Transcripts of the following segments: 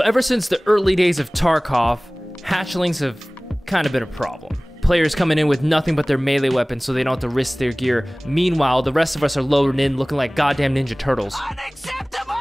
So ever since the early days of Tarkov, hatchlings have kind of been a problem. Players coming in with nothing but their melee weapons so they don't have to risk their gear. Meanwhile, the rest of us are loaded in looking like goddamn Ninja Turtles. Unacceptable!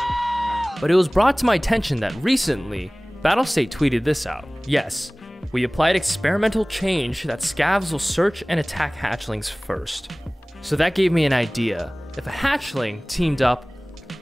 But it was brought to my attention that recently, Battlestate tweeted this out. Yes, we applied experimental change that scavs will search and attack hatchlings first. So that gave me an idea. If a hatchling teamed up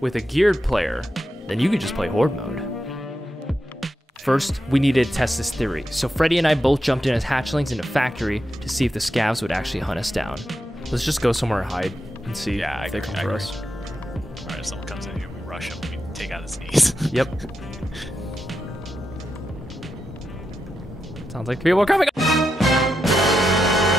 with a geared player, then you could just play horde mode. First, we needed to test this theory, so Freddie and I both jumped in as hatchlings in a factory to see if the scavs would actually hunt us down. Let's just go somewhere and hide and see Yeah, I if they agree, come I for us. Alright, if someone comes in here, we rush him, we take out his knees. Yep. Sounds like people are coming.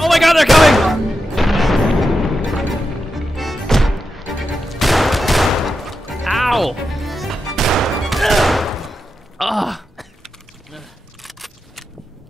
Oh my god, they're coming! Ow!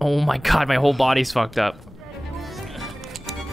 Oh my god, my whole body's fucked up.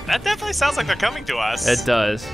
that definitely sounds like they're coming to us. It does.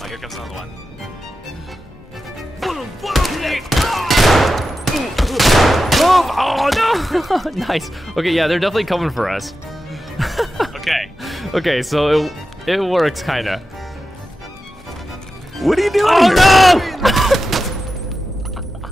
Oh, here comes another one. Move! Oh no! nice. Okay, yeah, they're definitely coming for us. Okay. Okay, so it, it works kinda. What are you doing? Oh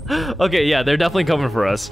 no! okay, yeah, they're definitely coming for us.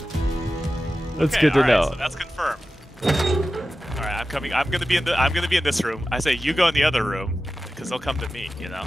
That's okay, good to alright, know. So that's confirmed. All right, I'm coming. I'm gonna be in the. I'm gonna be in this room. I say you go in the other room because they'll come to me. You know.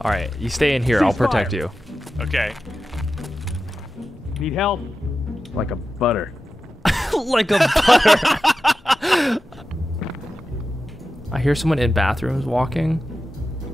All right, you stay in here. I'll protect fire. you. Okay. Need help? Like a butter. like a butter. I hear someone in bathrooms walking.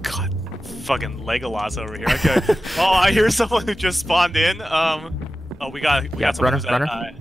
God, fucking Legolas over here. Okay. oh, I hear someone who just spawned in. Um. Oh, we got. We Yeah, got someone runner, who's at, uh,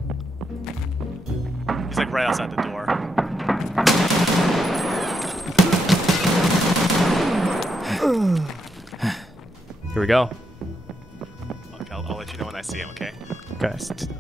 he's like right outside the door. Here we go. Okay, I'll, I'll let you know when I see him. Okay. Okay.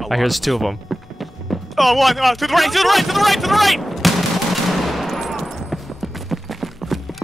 I hear there's two of them. Oh, one. Oh, to the right. To the right. To the right. To the right.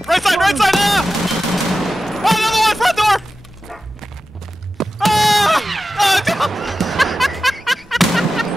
Right side. Right side. Ah! Oh, another one. Front door. Ah!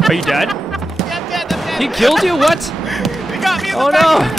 Ah! Are you dead? He killed you? What? He got me oh, no.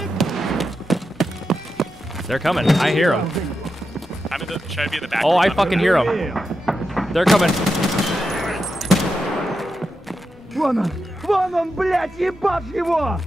They're coming. I hear them. I'm in the, should I be in the back? Oh, I fucking hear them. They're coming. Вон он! Вон он, блядь, его!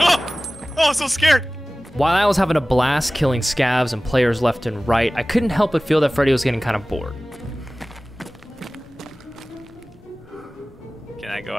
Oh! Oh, so scared! While I was having a blast killing scavs and players left and right, I couldn't help but feel that Freddie was getting kind of bored.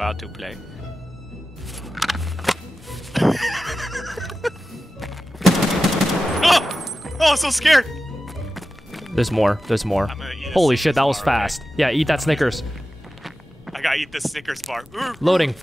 Can I go out to play? oh, oh, I'm so scared. There's more. There's more. I'm gonna eat a Holy shit, that was Snickers bar, okay? fast. Yeah, eat that Snickers. I gotta eat this Snickers bar. Loading.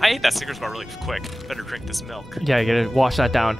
I ate that Snickers bar really quick. Better drink this milk. Yeah, you gotta wash that down.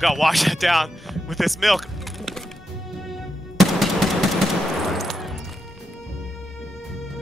Gotta wash that down with this milk.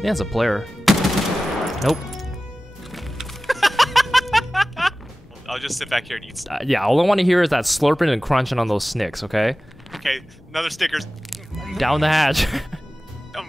Yeah, it's a player. Nope. I'll just sit back here and eat. Uh, yeah, all I want to hear is that slurping and crunching on those snicks, okay? Okay, another Snickers. Down the hatch. Um,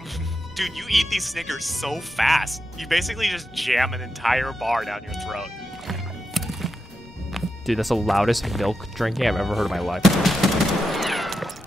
dude, you eat these Snickers so fast. You basically just jam an entire bar down your throat. Dude, that's the loudest milk drinking I've ever heard in my life.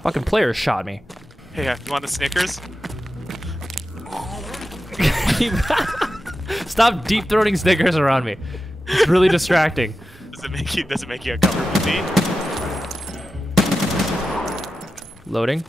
Fucking player shot me. Hey, uh, you want the Snickers? Stop deep throating Snickers around me. It's really distracting. Does it make you? Does it make you uncomfortable? Loading.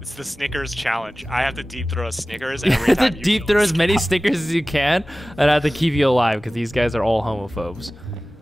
It's the Snickers challenge. I have to deep throw a Snickers You every have to deep throw as many. Snickers as you can, and I have to keep you alive because these guys are all homophobes.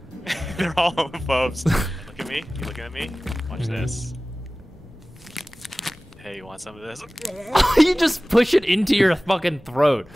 They're all homophobes. Look at me. You looking at me? Watch Mhm. this. Hey, you want some of this? you just push it into your fucking throat.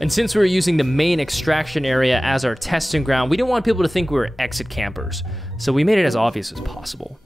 And since we were using the main extraction area as our testing ground, we didn't want people to think we were exit campers. So we made it as obvious as possible.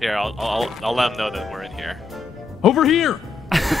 Here, I'll, I'll, I'll let them know that we're in here. Over here!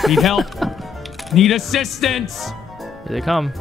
Need help? Need assistance? Here they come.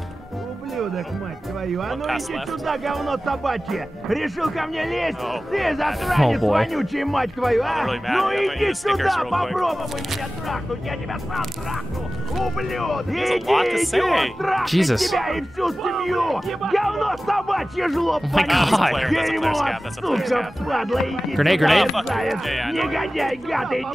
ублюдок, мать твою. А ну иди сюда, говно собачье. Решил ко мне лезть? Ты засранец вонючий, мать твою, а? Ну иди сюда, попробуй меня трахнуть. Я тебя сам трахну, ублюдок. Иди, иди, трахни тебя и всю семью. Говно собачье жлоб, понятно? Дерьмо, сука, падла, иди Grenade, grenade. Негодяй, гад, иди.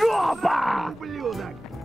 Жопа! Ублюдок.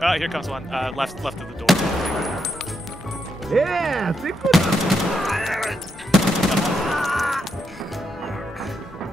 Oh, here comes one. Uh, left, left of the door. Yeah.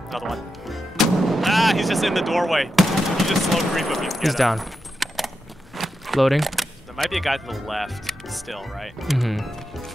Another one. Ah, he's just in the doorway. You just slow creep him. He's him. down. Loading. There might be a guy to the left still, right? Mm-hmm.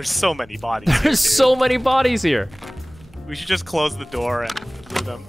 There's so many bodies. There's dude. so many bodies here. We should just close the door and loot them.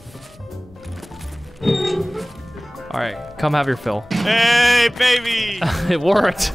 All right, come have your fill. Hey, baby! it worked.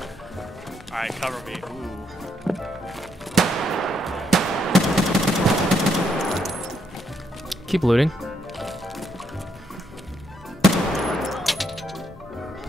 All right, cover me. Ooh. Keep looting.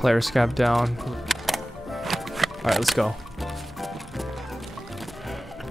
Player scav down. All right, let's go.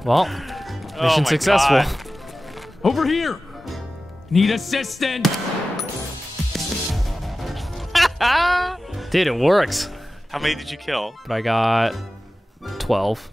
Well, Oh mission my successful. God. Over here! Need assistance! Dude, it works. How many did you kill? But I got 12.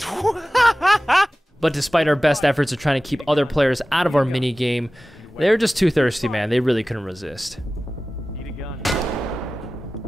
But despite our best efforts of trying to keep other players out of our mini game, they were just too thirsty, man. They really couldn't resist. Need a gun.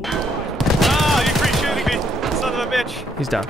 Oh, you free shooting me, son of a bitch! He's done.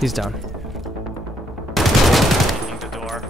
He's done. Kicking the door.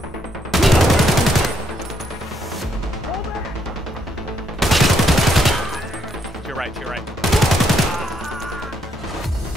To your right, to your right.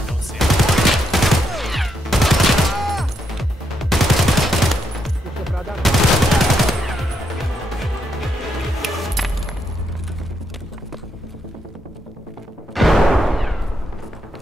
Don't see him.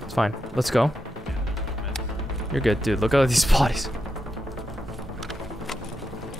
It's fine. Let's go. You're good, dude. Look at all these bodies.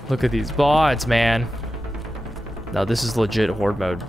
Look at these bots, man. Now this is legit horde mode.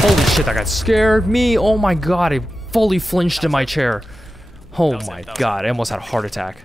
Holy shit, that got scared me. Oh my god, I fully flinched in my chair. Oh my it, that was god, I almost had a heart attack.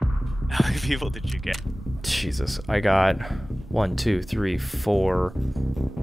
How many people did you get? Jesus, I got one, two, three, four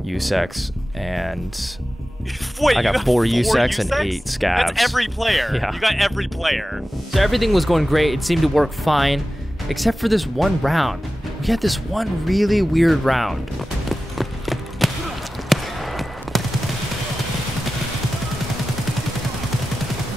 USECs and Wait, I you got four USECs and eight scavs. That's every player. Yeah. You got every player. So everything was going great. It seemed to work fine, except for this one round. We had this one really weird round.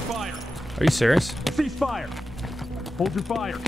Fire! Are you serious? Cease fire! Hold your fire!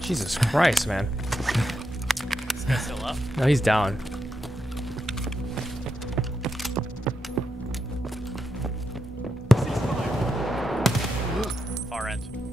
Jesus Christ, man. Is he still up? No, he's down.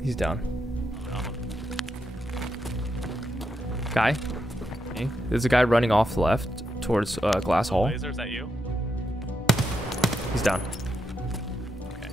He's down. Guy? Me? There's a guy running off left towards uh, Glass Hall. Laser, is that you? He's down. Okay.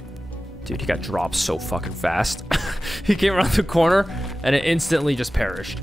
Dude, he got dropped so fucking fast. he came around the corner and it instantly just perished.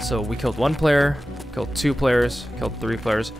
So we killed one player, killed two players, killed three players.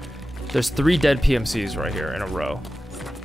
There's three dead PMCs right here in a row.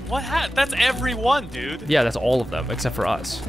What ha- That's everyone, dude. Yeah, that's all of them except for us.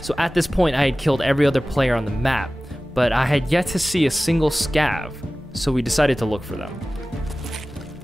So at this point, I had killed every other player on the map, but I had yet to see a single scav. So we decided to look for them.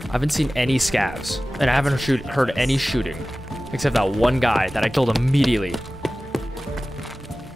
I haven't seen any scavs, and I haven't shoot, heard any shooting, except that one guy that I killed immediately.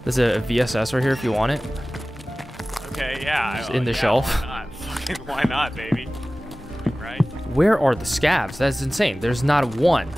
There's a VSS right here if you want it. Okay, yeah. Just in the yeah, shelf. Why not? Fucking why not, baby? Right? Where are the scavs? That's insane. There's not one.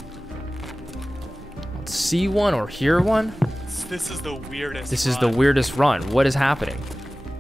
See one or hear one? This is the weirdest. This is the run. weirdest run. What is happening?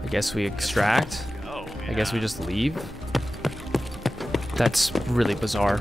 I guess we extract. Oh, I guess we just leave. That's really bizarre.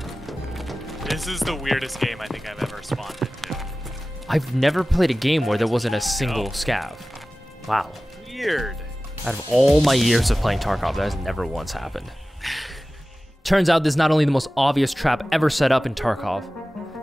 This is the weirdest game I think I've ever spawned into. I've never played a game where there wasn't a single Oh. scav. Wow. Weird. Out of all my years of playing Tarkov, that has never once happened. Turns out this is not only the most obvious trap ever set up in Tarkov,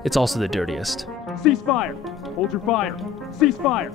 it's also the dirtiest. Cease fire. Hold your fire. Cease fire.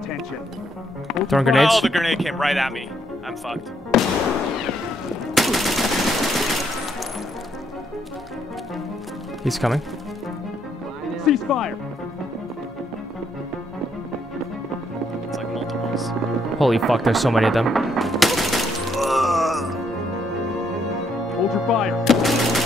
Attention. Hold Throwing grenades? Oh, the grenade came right at me. I'm fucked. He's coming. fire. Cease fire. It's like multiples. Holy fuck, there's so many of them. Hold your fire.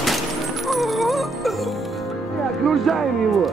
Zajmij je.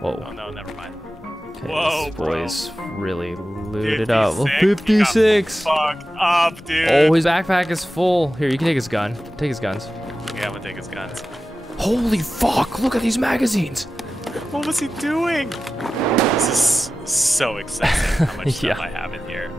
Whoa. Oh no, never mind. Okay, Whoa, this boy's really looted 56? up. Fifty-six. Fuck up, dude. Oh, his backpack is full. Here, you can take his gun. Take his guns. Yeah, I'm gonna take his guns. Holy fuck, look at these magazines! What was he doing? This is so exciting. how much yeah. stuff I have in here.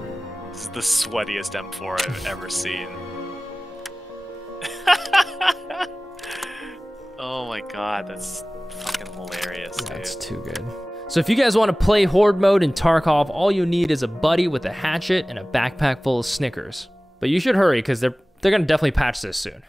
This is the sweatiest M4 I've ever seen. Oh my god, that's fucking hilarious, dude. That's too good. So if you guys want to play Horde mode in Tarkov, all you need is a buddy with a hatchet and a backpack full of Snickers. But you should hurry because they're they're gonna definitely patch this soon.